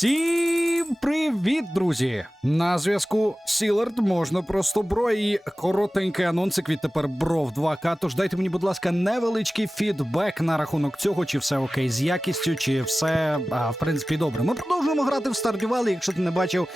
Всім привіт, друзі! На зв'язку Сілард можна просто бро і коротенький анонсик відтепер бро в 2К. Тож дайте мені, будь ласка, невеличкий фідбек на рахунок цього, чи все окей з якістю, чи все а, в принципі добре. Ми продовжуємо грати в Stardew якщо ти не бачив.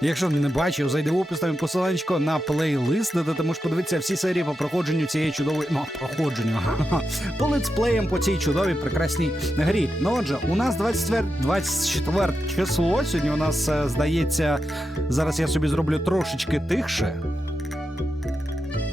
Якщо не бачив, зайди в опис там посиланнячко на плейлист, де ти можеш подивитися всі серії по проходженню цієї чудової ну, проходженню по летсплеям по цій чудовій прекрасній грі. Ну отже, у нас 24, 24 число. Сьогодні у нас е, здається, зараз я собі зроблю трошечки тихше.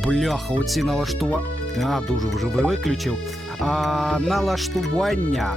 Бляха, оці налаштування. А, дуже вже виключив. А, налаштування.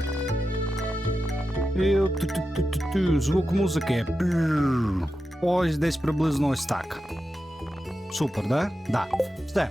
Звук музики. Ось десь приблизно ось так. Супер, да? Да. Все.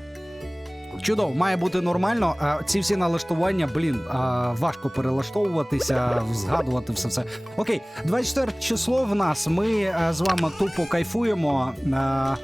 Чудово, має бути нормально. А ці всі налаштування, блін, а, важко перелаштовуватися, згадувати все це. Окей, 24 число в нас. Ми з вами тупо кайфуємо. А,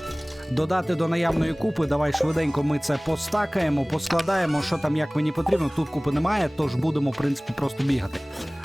Додати до наявної купи, давай швиденько ми це постакаємо, поскладаємо, що там як мені потрібно. Тут купи немає, тож будемо, в принципі, просто бігати.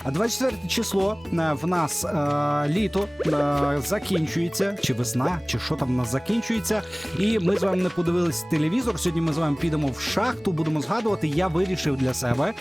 А 24 число е, в нас е, літо е, закінчується, чи весна, чи що там в нас закінчується. І ми з вами не подивились телевізор. Сьогодні ми з вами підемо в шахту, будемо згадувати. Я вирішив для себе,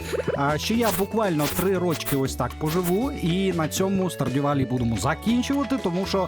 що я буквально три рочки ось так поживу, і на цьому стардювалі будемо закінчувати, тому що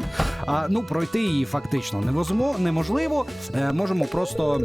ну пройти її фактично невозмо, неможливо. Можемо просто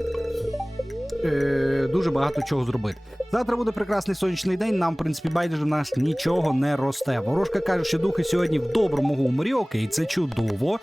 е, дуже багато чого зробити. Завтра буде прекрасний сонячний день. Нам, в принципі, байдуже нас нічого не росте. Ворожка каже, що духи сьогодні в доброму гуморі. Окей, це чудово.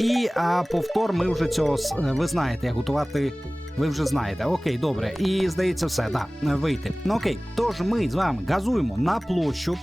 І а повтор, ми вже цього е, ви знаєте, як готувати. Ви вже знаєте, окей, добре. І здається, все, да, вийти. Ну окей, тож ми з вами газуємо на площу.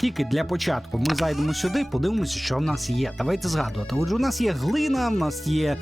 Тільки для початку ми зайдемо сюди, подивимося, що в нас є. Давайте згадувати. Отже, у нас є глина, в нас є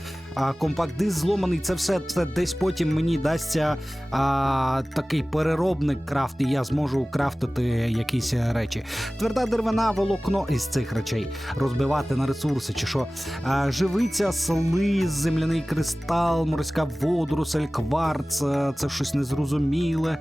компакт-диск зломаний. Це все це десь потім мені дасться а, такий переробник крафт, і я зможу крафтити якісь е, речі. Тверда деревина, волокно із цих речей розбивати на ресурси, чи що. А, живиця, слиз, земляний кристал, морська водоросль, кварц, е, це щось незрозуміле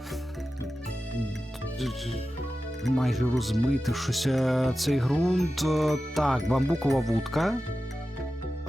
майже розмити щось. е, Цей ґрунт. е, Так, бамбукова вудка.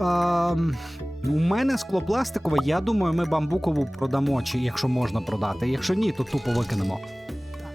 А, у мене склопластикове, я думаю, ми бамбукову продамо, чи якщо можна продати. Якщо ні, то тупо викинемо.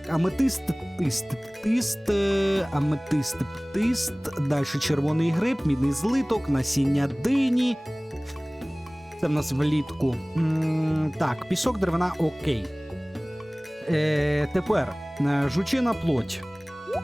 Аметист, тист, тист, е, аметист, тист, далі червоний гриб, мідний злиток, насіння дині. Це в нас влітку. М, Так, пісок, деревина, окей. Е, тепер жучина плоть.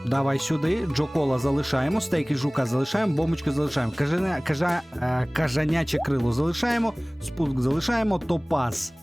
Давай сюди. Джокола залишаємо, стейки жука залишаємо, бомбочки залишаємо. Кажаня, кажа, е, кажаняче крило залишаємо, спуск залишаємо, топаз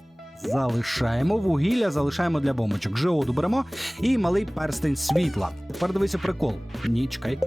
залишаємо, вугілля залишаємо для бомбочок. Жеоду беремо і малий перстень світла. Тепер дивися прикол. Ні, чекай.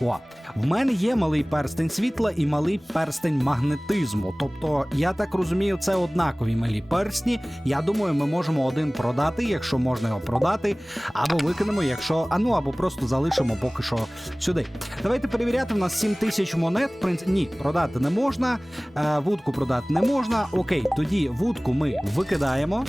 О, в мене є малий перстень світла і малий перстень магнетизму. Тобто, я так розумію, це однакові малі персні. Я думаю, ми можемо один продати, якщо можна його продати, або викинемо, якщо. А ну або просто залишимо поки що сюди. Давайте перевіряти. В нас 7 тисяч монет. В принципі, ні, продати не можна. Е, вудку продати не можна. Окей, тоді вудку ми викидаємо.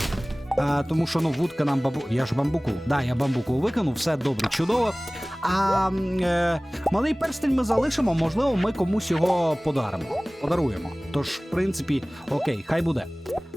А, тому що ну вудка нам бабу. Я ж бамбуку. Да, я бамбуку викинув, все добре, чудово. А е, малий перстень ми залишимо, можливо, ми комусь його подаримо. Подаруємо. Тож, в принципі, окей, хай буде.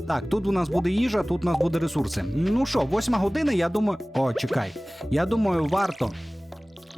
Так, тут у нас буде їжа, тут у нас буде ресурси. Ну що, восьма година, я думаю. О, чекай. Я думаю, варто.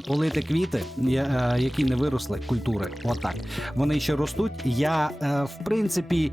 Полити квіти, е, які не виросли, культури. Отак. Вони ще ростуть. Я, е, в принципі,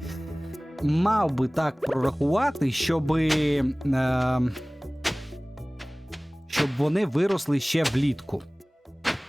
мав би так прорахувати, щоб, е, щоб вони виросли ще влітку.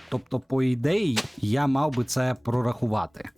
Тобто, по ідеї, я мав би це прорахувати.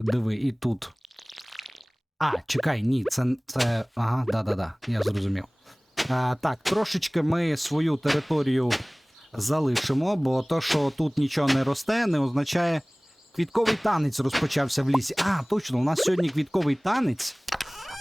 Диви, і тут. А, чекай, ні, це. це... Ага, да-да-да, я зрозумів. А, так, трошечки ми свою територію залишимо, бо то, що тут нічого не росте, не означає. Квітковий танець розпочався в лісі. А, точно, у нас сьогодні квітковий танець.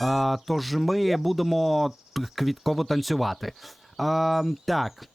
А, тож ми будемо квітково танцювати. А, так.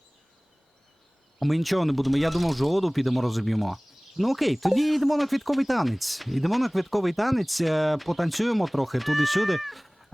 Ми нічого не будемо. Я думав, жоду підемо розуміємо. Ну окей, тоді йдемо на квітковий танець. Йдемо на квітковий танець, е, потанцюємо трохи туди-сюди.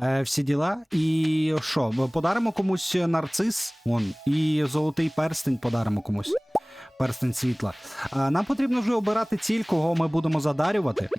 е, всі діла. І що, подаримо комусь нарцис, вон, і золотий перстень подаримо комусь. Перстень світла. Нам потрібно вже обирати ціль, кого ми будемо задарювати.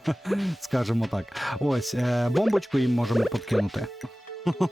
Скажімо так. Ось, е, бомбочку їм можемо подкинути.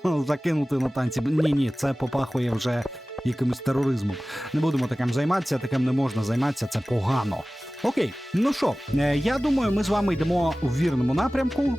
Закинути на танці. Ні, ні, це попахує вже якимось тероризмом. Не будемо таким займатися, таким не можна займатися, це погано. Окей, ну що, е, я думаю, ми з вами йдемо у вірному напрямку.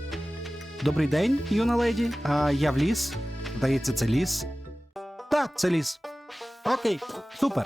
Добрий день, юна леді. А, я в ліс. Здається, це ліс. Так, це ліс. Окей, супер.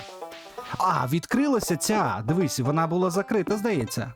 А, відкрилася ця. Дивись, вона була закрита, здається.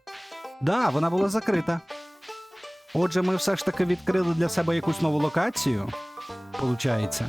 Да, вона була закрита. Отже, ми все ж таки відкрили для себе якусь нову локацію. Получається.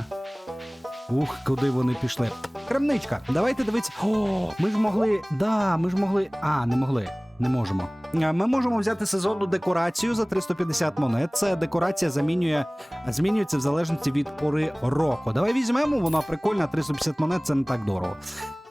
Ух, куди вони пішли. Крамничка, давайте дивитися. О, ми ж могли. Да, ми ж могли. А, не могли. Не можемо. Ми можемо взяти сезонну декорацію за 350 монет. Це декорація замінює, змінюється в залежності від пори року. Давай візьмемо, вона прикольна, 350 монет це не так дорого.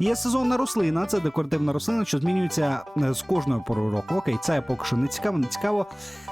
Є сезонна рослина, це декоративна рослина, що змінюється е, з кожною порою року. Окей, це поки що не цікаво, не цікаво.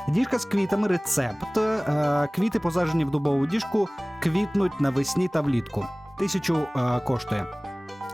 Діжка з квітами, рецепт. Е, Квіти посаджені в дубову діжку, квітнуть навесні та влітку. Тисячу е, коштує.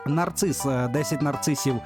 Нарцис, е, 10 нарцисів,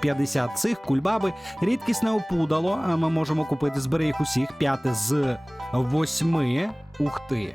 50 цих, кульбаби. Рідкісне опудало. Ми можемо купити. Збери їх усіх. П'яте з восьми. Ух ти.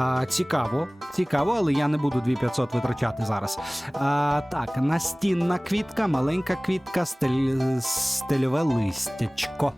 А, цікаво, цікаво, але я не буду 2500 витрачати зараз. А, так, настінна квітка, маленька квітка, стель... стельове листячко.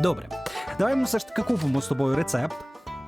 Добре. Давай ми все ж таки купимо з тобою рецепт.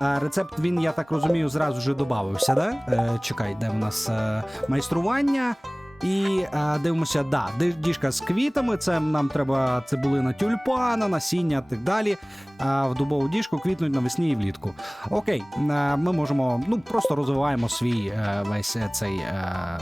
А, рецепт він, я так розумію, зразу вже додався, да? Е, чекай, де в нас е, майстрування. І е, дивимося, да, діжка з квітами. Це нам треба цибулина тюльпана, насіння так далі. А в дубову діжку квітнуть навесні і влітку. Окей, е, ми можемо, ну просто розвиваємо свій е, весь е, цей е,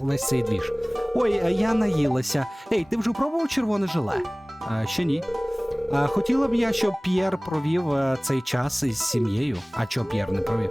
весь цей двіж. Ой, е, я наїлася. Ей, ти вже пробував червоне желе? Е, ще ні. Е, Хотіла б я, щоб П'єр провів е, цей час із сім'єю. А чого П'єр не провів?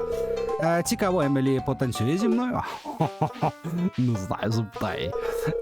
Е, Цікаво, Емілі потанцює зі мною. Не знаю, запитай.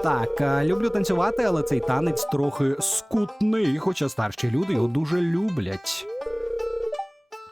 Так, е, люблю танцювати, але цей танець трохи скутний, хоча старші люди його дуже люблять.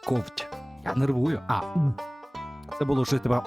Ковть. Я нервую. А. Це було щось тебе.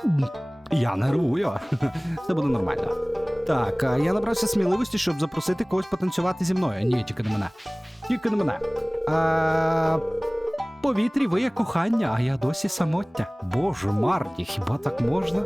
Я нервую. Це буде нормально. Так, я набрався сміливості, щоб запросити когось потанцювати зі мною. Ні, тільки не мене. Тільки не мене. А... Повітрі виє кохання, а я досі самотня. Боже, Марні, хіба так можна?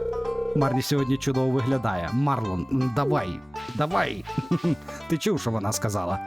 Марні сьогодні чудово виглядає. Марлон, давай, давай. Ти чув, що вона сказала?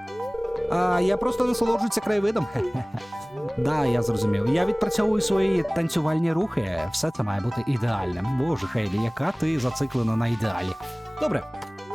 А я просто насолоджуюся краєвидом. Да, я зрозумів. Я відпрацьовую свої танцювальні рухи. Все це має бути ідеальним. Боже, Хейлі, яка ти зациклена на ідеалі. Добре.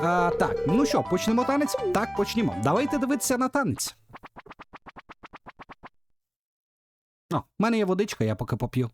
А, так, ну що, почнемо танець? Так, почнімо. Давайте дивитися на танець. О, в мене є водичка, я поки поп'ю.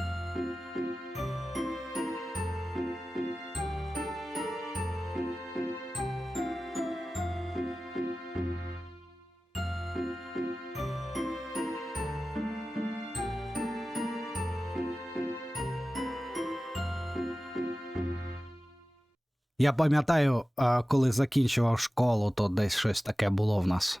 Я пам'ятаю, коли закінчував школу, то десь щось таке було в нас.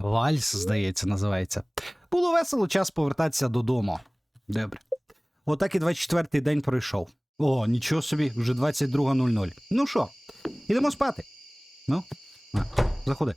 Вальс, здається, називається. Було весело, час повертатися додому. Добре. Отак і 24-й день пройшов. О, нічого собі, вже 22.00. Ну що, ідемо спати. Ну, заходи.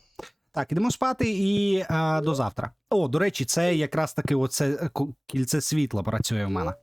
Так, ідемо спати і а, до завтра. О, до речі, це якраз таки оце е, кільце світла працює в мене.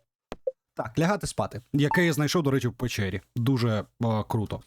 Так, лягати спати. Яке я знайшов, до речі, в печері. Дуже о, круто.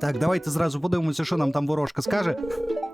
Так, давайте зразу подивимося, що нам там ворожка скаже.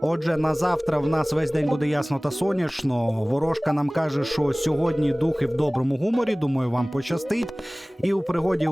Отже, на завтра в нас весь день буде ясно та сонячно. Ворожка нам каже, що сьогодні духи в доброму гуморі. Думаю, вам пощастить. І у пригоді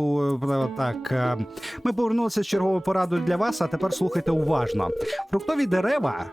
так е, ми повернулися з черговою порадою для вас. А тепер слухайте уважно. Фруктові дерева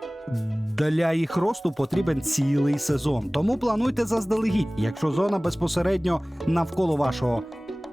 для їх росту потрібен цілий сезон. Тому плануйте заздалегідь. Якщо зона безпосередньо навколо вашого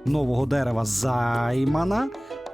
нового дерева займана.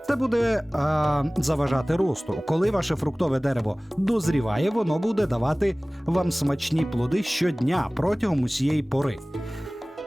Це буде а, заважати росту. Коли ваше фруктове дерево дозріває, воно буде давати вам смачні плоди щодня протягом усієї пори.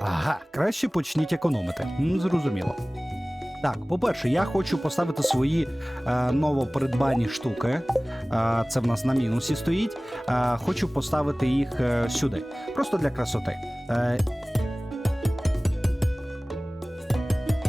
Ага, краще почніть економити. Зрозуміло. Так, по-перше, я хочу поставити свої е, новопридбані штуки. Е, це в нас на мінусі стоїть. Е, хочу поставити їх е, сюди. Просто для красоти. Е,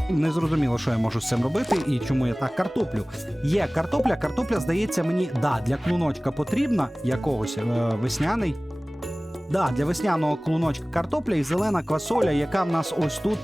не зрозуміло, що я можу з цим робити і чому я так картоплю. Є картопля, картопля, здається, мені да, для клуночка потрібна якогось е, весняний. Да, для весняного клуночка картопля і зелена квасоля, яка в нас ось тут.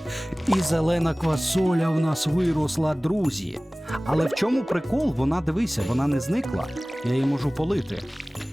І зелена квасоля в нас виросла, друзі. Але в чому прикол? Вона дивися, вона не зникла. Я її можу полити.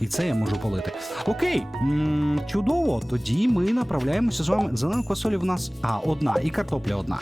І це я можу полити. Окей, м, чудово. Тоді ми направляємося з вами. Зелена квасоля в нас а, одна, і картопля одна.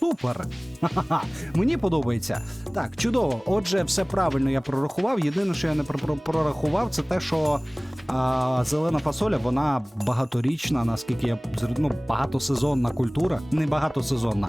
Супер! Ха-ха-ха. Мені подобається. Так, чудово. Отже, все правильно я прорахував. Єдине, що я не про- про- прорахував, це те, що а, зелена фасоля, вона багаторічна, наскільки я ну, багатосезонна культура, не багатосезонна.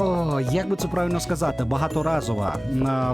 О, як би це правильно сказати, багаторазова.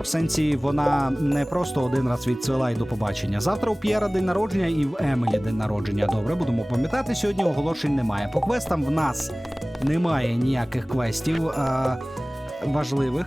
В сенсі вона не просто один раз відцвела і до побачення. Завтра у П'єра день народження і в Емелі день народження. Добре, будемо пам'ятати. Сьогодні оголошень немає. По квестам в нас немає ніяких квестів а, важливих.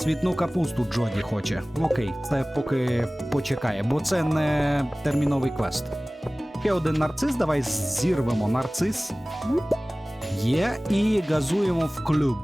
Цвітну капусту Джоді хоче. Окей, це поки почекає, бо це не терміновий квест. Ще один нарцис, давай зірвемо нарцис. Є і газуємо в клуб.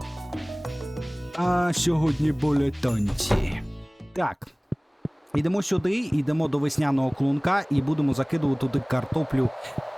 А сьогодні болять. Так. Йдемо сюди, йдемо до весняного клунка і будемо закидувати туди картоплю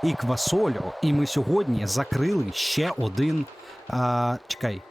і квасолю. І ми сьогодні закрили ще один. А, чекай.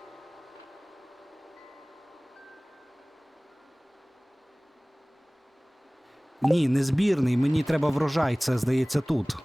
Ні, не збірний, мені треба врожай, це здається тут.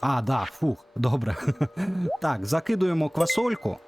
А, да, фух, добре. так, закидуємо квасольку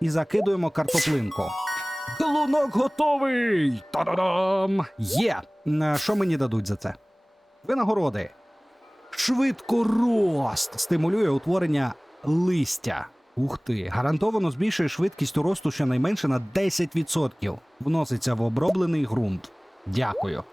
і закидуємо картоплинку. Клунок готовий! Та-да-дам! Є! Е, Що мені дадуть за це? Винагороди. Швидкорост стимулює утворення листя. Ух ти, гарантовано збільшує швидкість росту щонайменше на 10%. Вноситься в оброблений ґрунт. Дякую.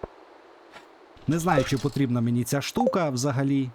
Не знаю, чи потрібна мені ця штука взагалі.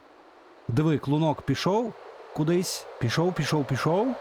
Диви, клунок пішов кудись. Пішов, пішов, пішов.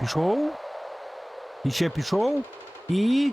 Пішов. І ще пішов. І.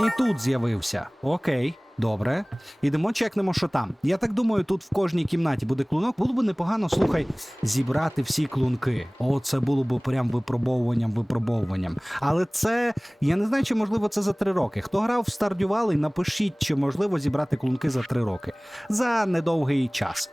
І тут з'явився. Окей, добре. Ідемо, чекнемо, що там. Я так думаю, тут в кожній кімнаті буде клунок. Було б непогано, слухай, зібрати всі клунки. О, це було б прям випробовуванням, випробовуванням. Але це. Я не знаю, чи можливо це за три роки. Хто грав в Stardew напишіть, чи можливо зібрати клунки за три роки. За недовгий час.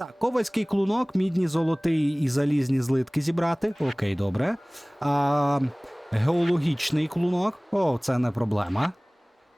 Так, ковальський клунок, мідні, золотий і залізні злитки зібрати. Окей, добре. А, геологічний клунок. О, це не проблема.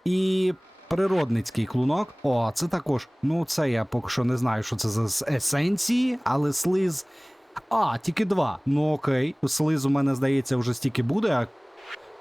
І природницький клунок. О, це також. Ну, це я поки що не знаю, що це за есенції, але слиз. А, тільки два. Ну окей. Слиз у мене, здається, вже стільки буде, а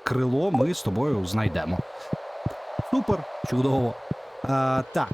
крило ми з тобою знайдемо. Супер, чудово. А, так.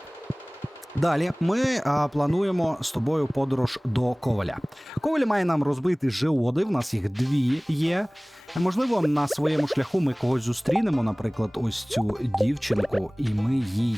Далі ми а, плануємо з тобою подорож до Коваля. Коваль має нам розбити жеоди, в нас їх дві є. Можливо, на своєму шляху ми когось зустрінемо, наприклад, ось цю дівчинку, і ми їй.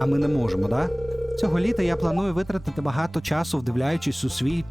А ми не можемо, да? Цього літа я планую витратити багато часу, вдивляючись у свій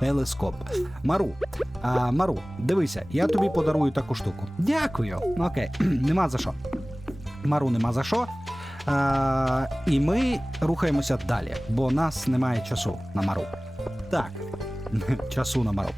телескоп. Мару, а, Мару, дивися, я тобі подарую таку штуку. Дякую. Окей, нема за що. Мару нема за що. А, і ми рухаємося далі, бо нас немає часу на мару. Так, часу на мару.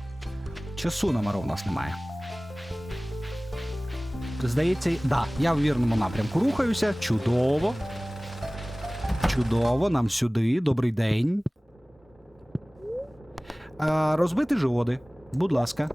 Часу на мару в нас немає. Здається, да, я в вірному напрямку рухаюся. Чудово. Чудово, нам сюди. Добрий день. А, розбити живоди. Будь ласка.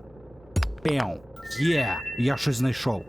Пеу. Є, я щось знайшов.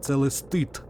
Це листит.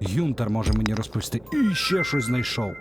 Гюнтер може мені розповісти. І ще щось знайшов.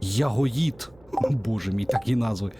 Ягоїд. Боже мій, такі назви.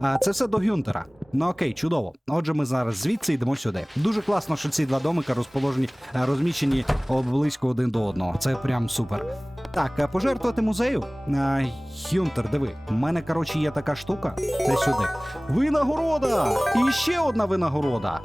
А це все до Гюнтера. Ну окей, чудово. Отже, ми зараз звідси йдемо сюди. Дуже класно, що ці два домика розположені, е, розміщені близько один до одного. Це прям супер. Так, е, пожертвувати музею. Е, Гюнтер, диви, у мене, коротше, є така штука. Це сюди. Винагорода! І ще одна винагорода.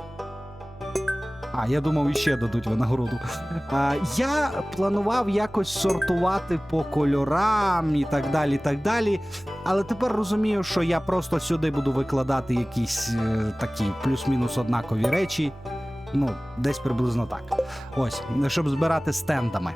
А, я думав, іще дадуть винагороду. А, я планував якось сортувати по кольорам і так далі. так далі. Але тепер розумію, що я просто сюди буду викладати якісь е, такі плюс-мінус однакові речі. Ну, десь приблизно так. Ось, щоб збирати стендами.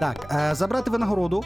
Так, е, забрати винагороду.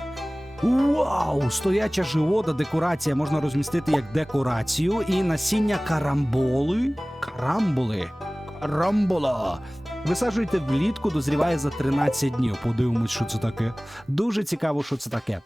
Вау! Стояча живода, декорація можна розмістити як декорацію. І насіння карамболи. Карамболи. Карамбола. Висаджуйте влітку, дозріває за 13 днів. Подивимось, що це таке. Дуже цікаво, що це таке.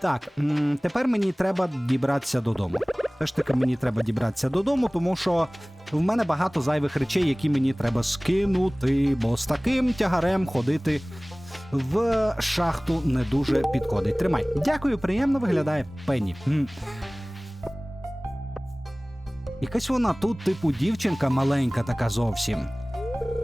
Так, тепер мені треба дібратися додому. Все ж таки, мені треба дібратися додому, тому що в мене багато зайвих речей, які мені треба скинути, бо з таким тягарем ходити в шахту не дуже підходить. Тримай. Дякую, приємно виглядає Пенні. Якась вона тут, типу, дівчинка маленька така зовсім.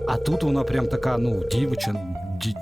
А тут вона прям така, ну, дівчин. ді-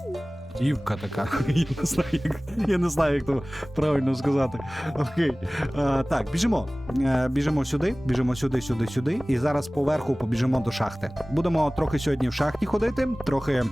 Дівка така. Я не знаю, як, я не знаю, як то правильно сказати. Окей. А, так, біжимо. Е, біжимо сюди, біжимо сюди, сюди, сюди. І зараз поверху побіжимо до шахти. Будемо трохи сьогодні в шахті ходити, трохи.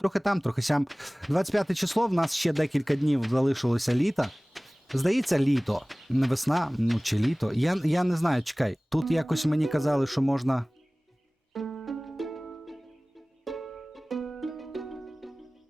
Трохи там, трохи сям. 25 число. В нас ще декілька днів залишилося літа. Здається, літо. Не весна, ну чи літо. Я, я не знаю, чекай. Тут якось мені казали, що можна.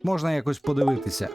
Можна якось подивитися.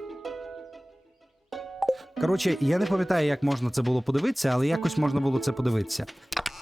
Коротше, я не пам'ятаю, як можна це було подивитися, але якось можна було це подивитися.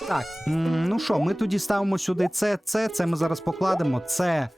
Так, ну що, ми тоді ставимо сюди це, це, це ми зараз покладемо. Це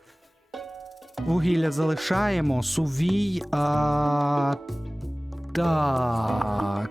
вугілля залишаємо. Сувій. А... Так.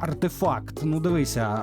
Артефакт. Ну дивися,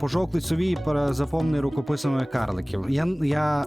пожовклий сувій пере- заповнений рукописами карликів. Я, я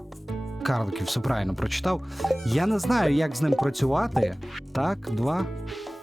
карликів, все правильно прочитав. Я не знаю, як з ним працювати. Так, два.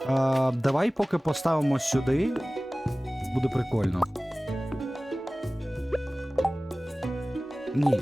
А, давай поки поставимо сюди. Буде прикольно. Ні.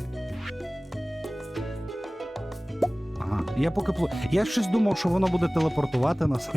Я поки плу... Я щось думав, що воно буде телепортувати нас.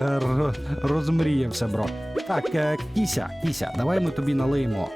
Розмріявся, бро. Так, е, кіся, кіся, давай ми тобі налиємо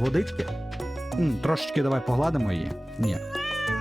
водички. Трошечки давай погладимо її. Ні.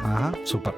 Ага, супер.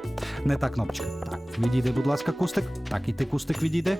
Не та кнопочка. Так, відійди, будь ласка, кустик. Так, і ти кустик відійде.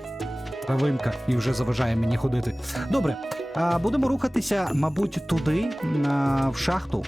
Травинка і вже заважає мені ходити. Добре, а, будемо рухатися, мабуть, туди, на, в шахту.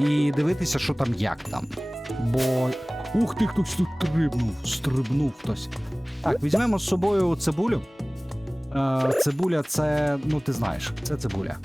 І дивитися, що там як там. Бо. Ух ти, хтось тут стрибнув, стрибнув хтось. Так, візьмемо з собою цибулю. Е, цибуля це, ну ти знаєш, це цибуля.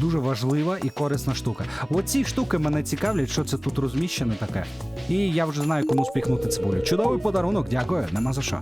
Дуже важлива і корисна штука. Оці штуки мене цікавлять, що це тут розміщене таке. І я вже знаю, кому спіхнути цибулю. Чудовий подарунок, дякую, нема за що.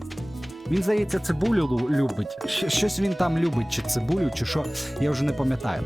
Він, здається, цибулю любить. Щось він там любить, чи цибулю, чи що, я вже не пам'ятаю.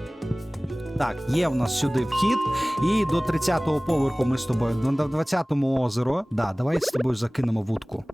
Так, є в нас сюди вхід, і до 30-го поверху ми з тобою. На 20-му озеро. Да, давай з тобою закинемо вудку.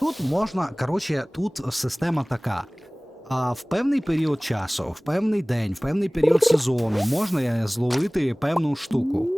Тут можна, коротше, тут система така. А в певний період часу, в певний день, в певний період сезону можна зловити певну штуку.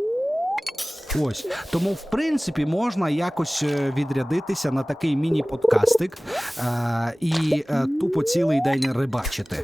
Ось тому, в принципі, можна якось е, відрядитися на такий міні-подкастик е, і е, тупо цілий день рибачити.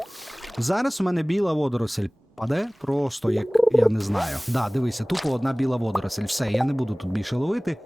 Зараз у мене біла водоросль паде, просто як я не знаю. Да, дивися, тупо одна біла водоросль. Все, я не буду тут більше ловити.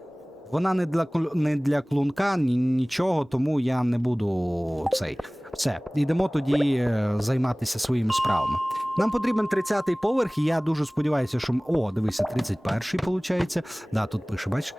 Вона не для не для клунка, ні, нічого, тому я не буду цей. Все, йдемо тоді е, займатися своїми справами. Нам потрібен 30-й поверх, і я дуже сподіваюся, що. О, дивися, 31-й, виходить. Да, тут пише, бачиш.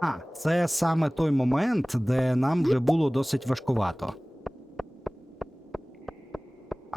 А, це саме той момент, де нам вже було досить важкувато.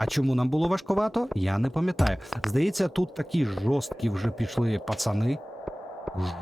А чому нам було важкувато? Я не пам'ятаю. Здається, тут такі жорсткі вже пішли пацани.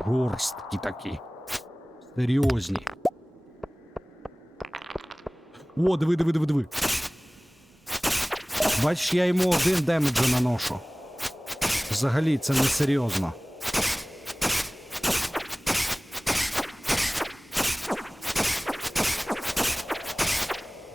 Жорсткі такі. Серйозні. О, диви, диви, диви, диви. Бачиш, я йому один демеджа наношу. Взагалі, це не серйозно.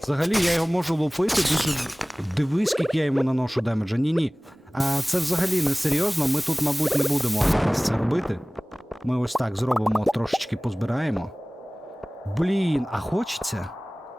Взагалі я його можу лупити дуже. Дивись, скільки я йому наношу демеджа. Ні, ні. А це взагалі не серйозно. Ми тут, мабуть, не будемо зараз це робити. Ми ось так зробимо, трошечки позбираємо. Блін, а хочеться?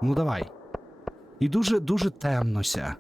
Ну давай. І дуже дуже темнося.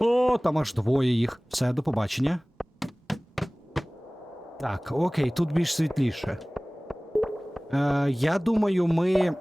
О, там аж двоє їх. Все, до побачення. Так, окей, тут більш світліше. Е, я думаю, ми.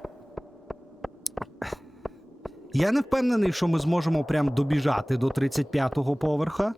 Я не впевнений, що ми зможемо прям добіжати до 35-го поверха.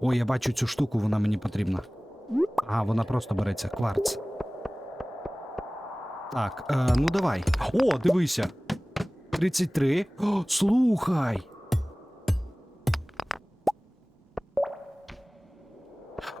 Ой, я бачу цю штуку, вона мені потрібна. А, вона просто береться, кварц. Так, е, ну давай. О, дивися. 33. О, слухай.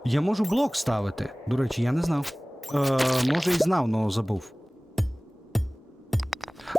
Я можу блок ставити. До речі, я не знав. Е, може і знав, але забув.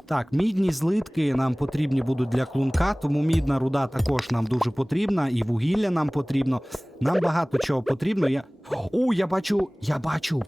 Так, мідні злитки нам потрібні будуть для клунка, тому мідна руда також нам дуже потрібна, і вугілля нам потрібно. Нам багато чого потрібно. Я. О, я бачу, я бачу.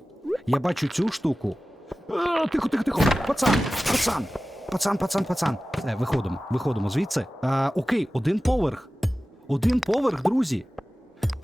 Я бачу цю штуку. А, тихо, тихо, тихо. Пацан, пацан. Пацан, пацан, пацан. Все, виходимо, виходимо звідси. А, окей, один поверх. Один поверх, друзі.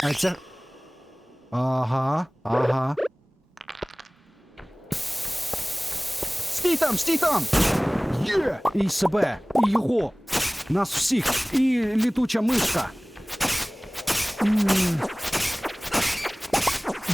А це. Ага, ага. Стій там, стій там! Є! І себе, і його, нас всіх, і літуча мишка. М.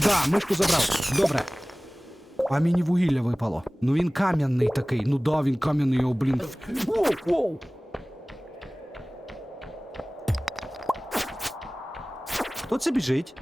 Да, мишку забрав. Добре. А мені вугілля випало. Ну він кам'яний такий. Ну да, він кам'яний, його, блін. Воу, воу. Хто це біжить?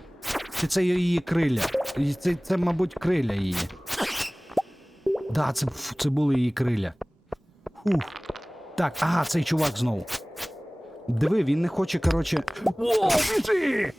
Чи це її криля? І Це, це мабуть, криля її. Да, це, це були її криля. Фух. Так, ага, цей чувак знову. Диви, він не хоче, коротше. О, біжи!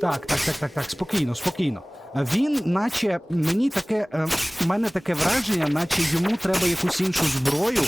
Так, так, так, так, так, спокійно, спокійно. Він, наче, мені таке, е, в мене таке враження, наче йому треба якусь іншу зброю,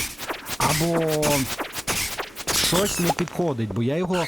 або щось не підходить, бо я його.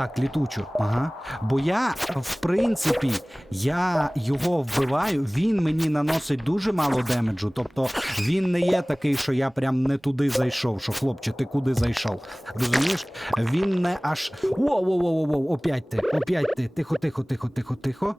Так, літучу, ага. Бо я, в принципі, я його вбиваю, він мені наносить дуже мало демеджу. Тобто він не є такий, що я прям не туди зайшов. Що хлопче, ти куди зайшов? Розумієш? Він не аж. Воу, воу, воу, воу, опять ти, опять ти. Тихо, тихо, тихо, тихо, тихо.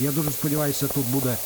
Я дуже сподіваюся, тут буде.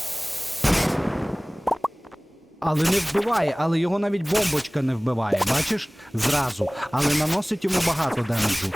Але не вбиває, але його навіть бомбочка не вбиває, бачиш? Зразу. Але наносить йому багато демеджу.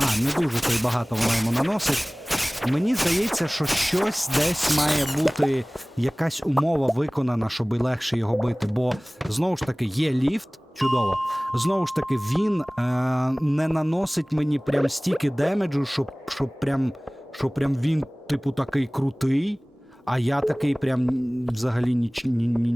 А, не дуже то й багато вона йому наносить. Мені здається, що щось десь має бути якась умова виконана, щоб легше його бити. Бо знову ж таки є ліфт, чудово. Знову ж таки, він е- не наносить мені прям стільки демеджу, щоб, щоб прям, щоб прям він, типу, такий крутий. А я такий прям взагалі ніч, ні, ні,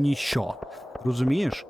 ніщо. Розумієш?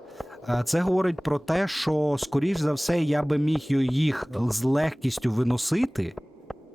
Е, Це говорить про те, що, скоріш за все, я би міг їх з легкістю виносити,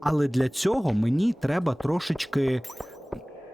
але для цього мені треба трошечки.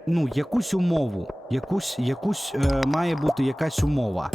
Ну, якусь умову. Якусь, якусь е, має бути якась умова.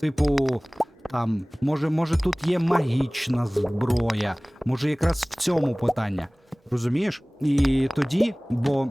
Типу, там, може, може тут є магічна зброя, може якраз в цьому питання. Розумієш? І тоді, бо.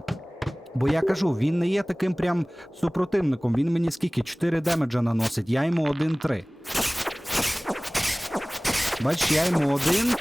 Бо я кажу, він не є таким прям супротивником. Він мені скільки? 4 демеджа наносить, я йому 1-3. Бачиш, я йому 1,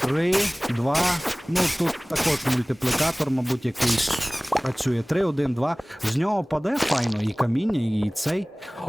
3, 2. Ну тут також мультиплікатор, мабуть, якийсь працює. 3, 1, 2. З нього паде файно і каміння, і цей.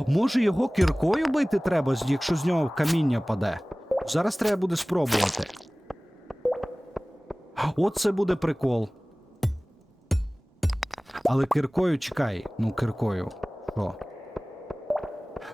Може його кіркою бити треба, якщо з нього каміння паде. Зараз треба буде спробувати. От це буде прикол. Але киркою чекай, ну киркою. Що?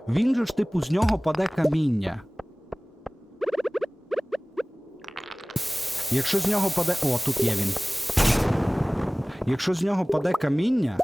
Він же ж, типу, з нього паде каміння. Якщо з нього паде. О, тут є він. Якщо з нього паде каміння.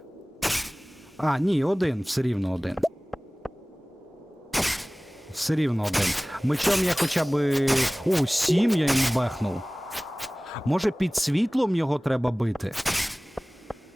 А, ні, один, все рівно один. Все рівно один. Мечом я хоча би. О, сім я йому бехнув. Може під світлом його треба бити?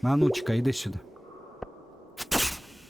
А ну чекай, іди сюди.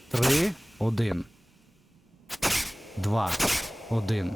Три, один. Два, один.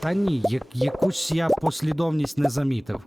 Та ні, я, якусь я послідовність не замітив.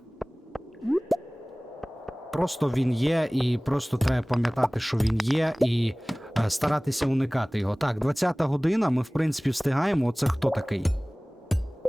Просто він є, і просто треба пам'ятати, що він є, і е, старатися уникати його. Так, 20-та година, ми в принципі встигаємо. Оце хто такий?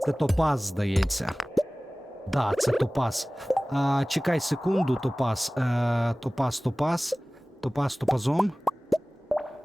Це Топаз, здається. Да, це Топаз. А, чекай секунду, топаз. Е, топаз, топаз. Топаз топазом.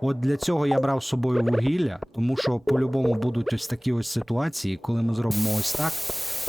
От для цього я брав з собою вугілля, тому що по-любому будуть ось такі ось ситуації, коли ми зробимо ось так.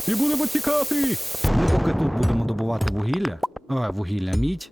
І будемо тікати! Ми поки тут будемо добувати вугілля. О, вугілля, мідь.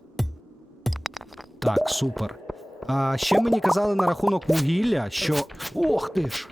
Так, супер. А ще мені казали на рахунок вугілля, що. Ох ти ж!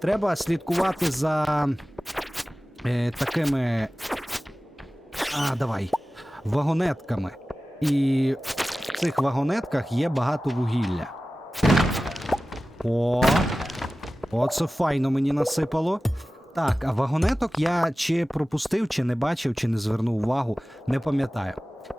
Треба слідкувати за е, такими. А, давай. Вагонетками. І в цих вагонетках є багато вугілля. О! Оце файно мені насипало. Так, а вагонеток я чи пропустив, чи не бачив, чи не звернув увагу, не пам'ятаю.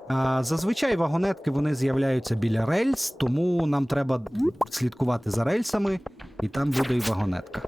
А, зазвичай вагонетки вони з'являються біля рельс, тому нам треба слідкувати за рельсами, і там буде і вагонетка.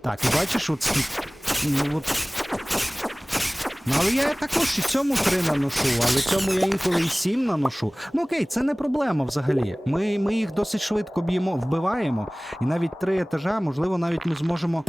Так, і бачиш, от. Ну, от... Ну, але я також і цьому три наношу, але цьому я інколи і сім наношу. Ну окей, це не проблема взагалі. Ми, ми їх досить швидко б'ємо, вбиваємо, і навіть три етажа, можливо, навіть ми зможемо.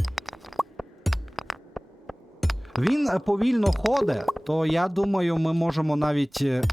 Він е, повільно ходить, то я думаю, ми можемо навіть е,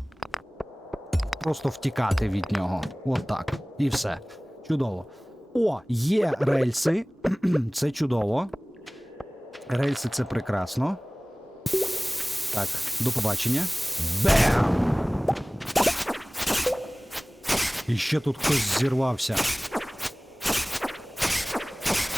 просто втікати від нього. Отак. І все. Чудово. О, є рельси. це чудово. Рельси це прекрасно. Так, до побачення. Бем! І ще тут хтось зірвався.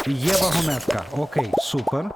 Є вагонетка. Окей, супер.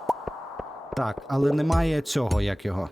Так, але немає цього, як його.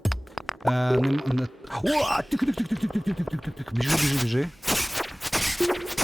Е, не... О! Біжи, біжи, біжи.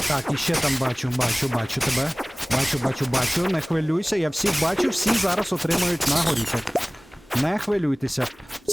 Так, і ще там бачу, бачу, бачу тебе. Бачу, бачу, бачу. Не хвилюйся, я всіх бачу, всі зараз отримають на горіхи. Не хвилюйтеся.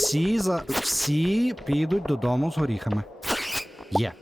Всі за всі підуть додому з горіхами. Є.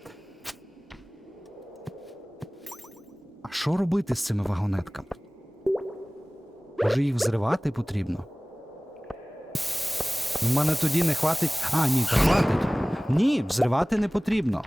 А що робити з цими вагонетками? Може їх взривати потрібно? У мене тоді не хватить. А, ні, та хватить. Ні, взривати не потрібно.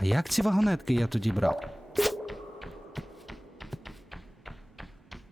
А як ці вагонетки я тоді брав?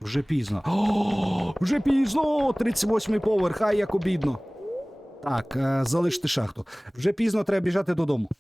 Вже пізно. О, вже пізно! 38-й поверх, ай як обідно. Так, е, залиште шахту. Вже пізно треба біжати додому.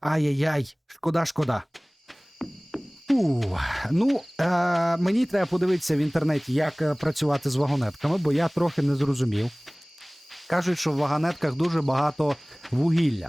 Ай-яй-яй, шкода, шкода. Фу. Ну, е, мені треба подивитися в інтернеті, як е, працювати з вагонетками, бо я трохи не зрозумів. Кажуть, що в вагонетках дуже багато вугілля,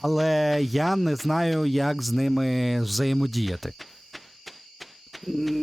але я не знаю, як з ними взаємодіяти.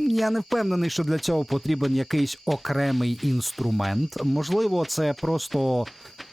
Я не впевнений, що для цього потрібен якийсь окремий інструмент. Можливо, це просто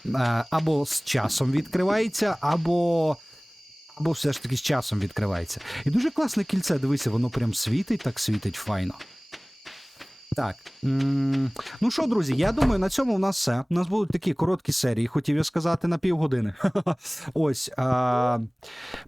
е, або з часом відкривається, або. Або все ж таки з часом відкривається. І дуже класне кільце, дивися, воно прям світить, так світить файно. Так. Ну що, друзі, я думаю, на цьому у нас все. У нас будуть такі короткі серії, хотів я сказати, на півгодини. Ось. А,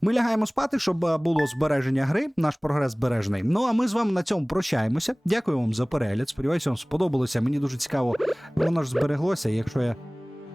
ми лягаємо спати, щоб було збереження гри, наш прогрес збережений. Ну а ми з вами на цьому прощаємося. Дякую вам за перегляд. Сподіваюся, вам сподобалося. Мені дуже цікаво, воно ж збереглося. Якщо я,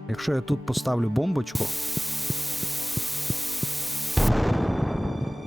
якщо я тут поставлю бомбочку.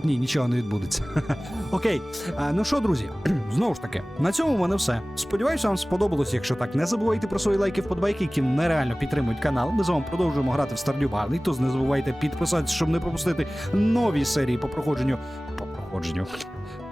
Ні, нічого не відбудеться. Окей. А, ну що, друзі, знову ж таки, на цьому в мене все. Сподіваюся, вам сподобалось. Якщо так, не забувайте про свої лайки, вподобайки, які нереально підтримують канал. Ми з вами продовжуємо грати в Stardew Valley, Тож не забувайте підписатися, щоб не пропустити нові серії по проходженню. По проходженню.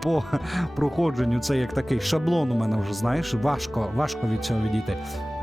По проходженню це як такий шаблон у мене вже знаєш. Важко, важко від цього відійти.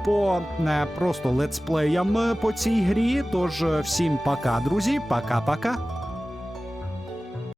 По е, просто летсплеям по цій грі. Тож е, всім пока, друзі. Пока-пока.